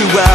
you too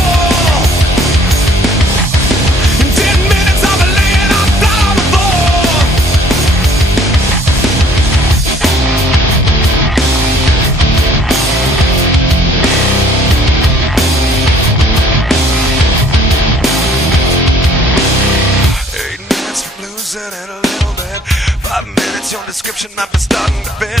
in it a little bit. Five minutes, your description, I've been starting to fit.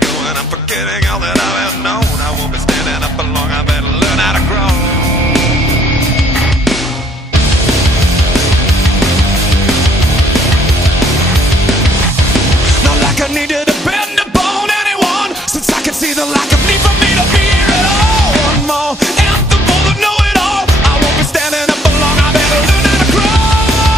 go, and I'm forgetting all that I have known.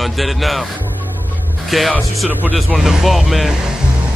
Done did it now. Chaos, you should have put this one in the vault, man.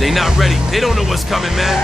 They not ready. They don't know what's coming, man.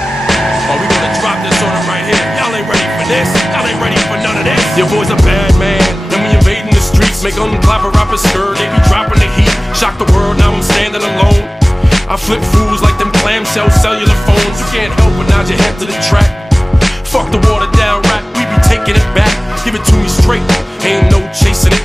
Are we gonna drop this on them right here? Y'all ain't ready for this. Y'all ain't ready for none of this. Your boy's a bad man. And we invading the streets, make them clap a rapper skirt. They be dropping the heat. Shock the world, now I'm standing alone. I flip fools like them clamshell cellular phones. You can't help but nod your head to the track. Fuck the water down rap, we be taking it back. Give it to me straight, ain't no chasing it.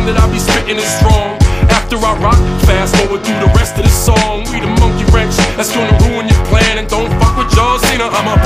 Everything that I be spitting is strong. After I rock, fast forward through the rest of the song. We the monkey wrench that's gonna ruin your plan. And don't fuck with John Cena, I'm a